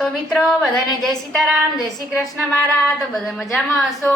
તો મિત્રો બધાને જય સીતારામ જય શ્રી કૃષ્ણ મારા તો બધા મજામાં હશો?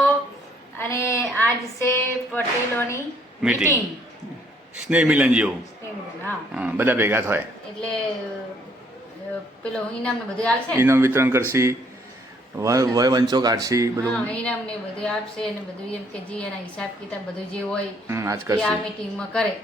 અને આજ છે પટેલોની. મીટિંગ સ્નેહ મિલન જેવું. હા. બધા ભેગા થાય. એટલે પેલો ઇનામ ને બધું આવશે ઇનામ વિતરણ કરશી વય વંચો કાઢશી બધું. ઇનામ ને બધું આપશે અને બધું એમ કે જે એના હિસાબ કિતાબ બધું જે હોય આજ કરશે આ મીટિંગમાં કરે.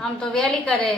આમ તો વહેલી કરે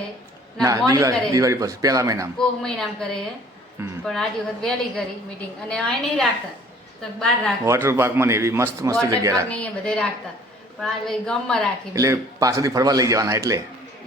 ના દિવાળી દિવાળી પછી પહેલા મહિનામાં. કોક મહિનામાં કરે. પણ આજે વખત વહેલી કરી મીટિંગ અને અહીં નહીં રાખતા. તો બહાર રાખતા વોટર પાર્કમાં ને એવી મસ્ત મસ્ત જગ્યા પાર્ક રાખ. ને બધે રાખતા. પણ આજે ભાઈ ગામમાં રાખી એટલે પાછળથી ફરવા લઈ જવાના એટલે?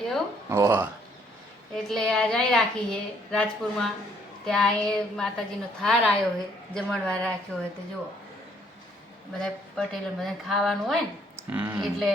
એવું? ઓહ. એટલે આજ અહીં રાખી છે રાજપુરમાં. ત્યાં એ માતાજીનો થાર આવ્યો છે જમણવાર રાખ્યો હોય તો જુઓ. બધા પટેલો બધા ખાવાનું હોય ને એટલે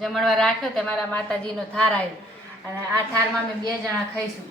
જમણવાર રાખ્યો તે મારા માતાજીનો થાર આવ્યો. અને આ થારમાં અમે બે જણા ખાઈશું.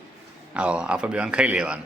આવો આપણે બે ખાઈ લેવાનું.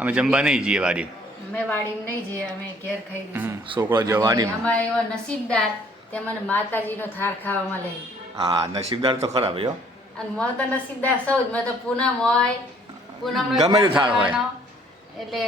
અમે જમવા નહીં જઈએ વાડી અમે વાડી નહીં જઈએ અમે ઘેર ખાઈ દઈશું છોકરો જો અને વાડીમાં. અમારા એવા નસીબદાર તે મને માતાજીનો થાર ખાવામાં લઈ હા નસીબદાર તો ખરાબ યો અને મને તો નસીબદાર સૌ જ મેં તો પૂનમ હોય પૂનમ ગમે તે થાળ હોય. એટલે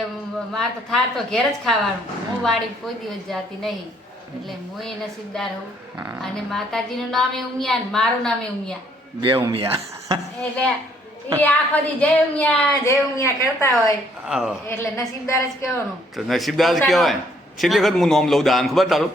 માર તો થાર તો ઘેર જ ખાવાનું. હું વાડી કોઈ દિવસ જાતી નહીં. એટલે હું એ નસીબદાર હોઉં. અને માતાજીનું નામ એ ઉમિયા અને મારું નામ એ ઉમિયા. બે ઉમિયા. એટલે નસીબદાર જ કહેવાય. છેલ્લી વખત હું નામ લઉં દાન ખબર તારું?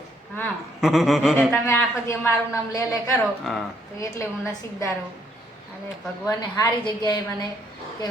તમે આખો દી મારું નામ લે લે કરો. તો એટલે હું નસીબદાર હોઉં. અને ભગવાને સારી જગ્યાએ મને કે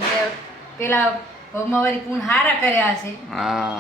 પેલા હોમવારી પૂન હારા કર્યા છે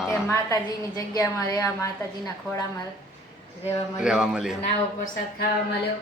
તે માતાજીની જગ્યામાં રહેવા માતાજીના ખોળામાં રહેવા માં મળ્યો. અને પ્રસાદ ખાવા મળ્યો.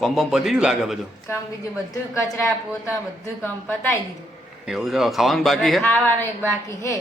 કોમ બમ પતી ગયું લાગે બધું? કામ બીજું બધું કચરા પોતા બધું કામ પતાઈ દીધું. એવું છે ખાવાનું બાકી છે? ખાવાનું એક બાકી છે.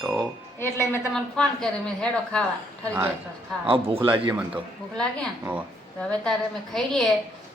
તો? એટલે મેં તમને ફોન કર્યો મેં હેડો ખાવા ઠરી હા. જાય તો હા ભૂખ લાગી મને તો. ભૂખ લાગી ને હવે તારે અમે ખાઈ લઈએ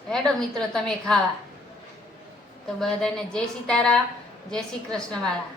હેડો મિત્રો તમે ખાવા. તો બધાને જય સીતારામ જય શ્રી કૃષ્ણ મારા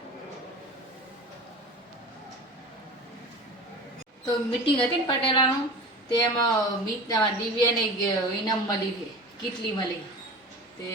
તો મીટિંગ હતી ને પટેલાનું? તેમાં મીતના દિવ્યાને ઇનામ મળી છે. કેટલી મળી તે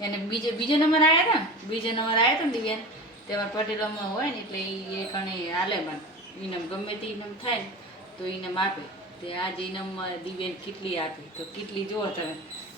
એને બીજે બીજો નંબર આવ્યો ને? બીજો નંબર આવ્યો હતો ને દિવ્યાને? તેમાં પટેલોમાં હોય ને એટલે એ કણે હાલે મને ઇનામ ગમે તે ઇનામ થાય ને તો ઇનામ આપે. તે આજે ઇનામમાં દિવ્યાને કેટલી આપી. તો કેટલી જુઓ તમે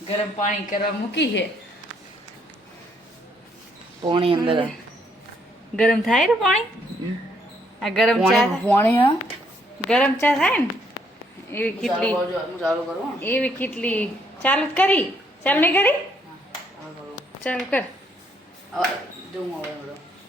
ગરમ પાણી કરવા મૂકી છે. પોણી અંદર. ગરમ થાય ને પાણી? આ ગરમ ચા પોણી ગરમ ચા થાય ને? એવી હું કરું એવી કેટલી ચાલુ કરી. ચાલ નહીં કરી? ચાલુ કર.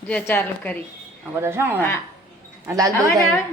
જે ચાલુ કરી. બધા છે? હા.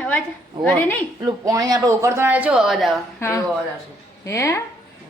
અવાજ. અરે નહીં? પેલું પોણી આપણે ઉકળતો ના રહે, અવાજ આવે? હા. એવો અવાજ આવશે. હે?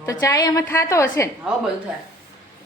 તો ચા એમાં થાતો હશે? ને હવે બધું થાય.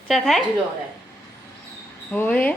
ચા થાય? હોય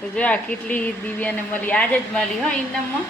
તો જો આ કેટલી દિવ્યાને મળી આજે જ મળી હો ઇનામમાં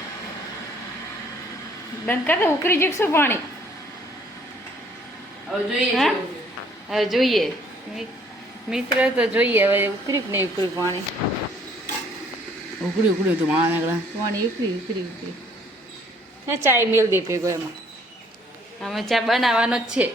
બંધ તો ઉકરી જશું પાણી? હવે જોઈએ હા? હવે જોઈએ. મિત્ર તો જોઈએ હવે ઉકરી નહીં ઉકરી પાણી? ઉકળી ઉકળી તો માણા નીકળે. પાણી ઉકળી ઉકળી ઉકળી. હે ચાય મેલ દે ભેગો એમાં. અમે ચા બનાવવાનો જ છે.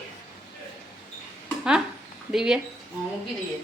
હા દિવ્યા? હા, મૂકી દઈએ.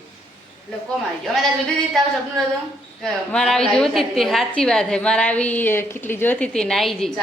હતી. હતું મારે આવી જોતી જ તે ચાલી સાચી વાત હે. મારે આવી કેટલી જોતી હતી ને આવી હતી,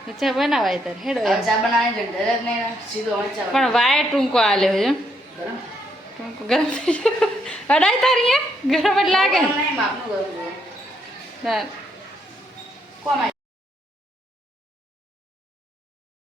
એટલે ચા બનાવાય તાર હેડો જ પણ વાય ટૂંકો આલ્યો છે ટૂંકો ગરમ થઈ ગયો. અડાય તાર ગરમ જ લાગે. કોમ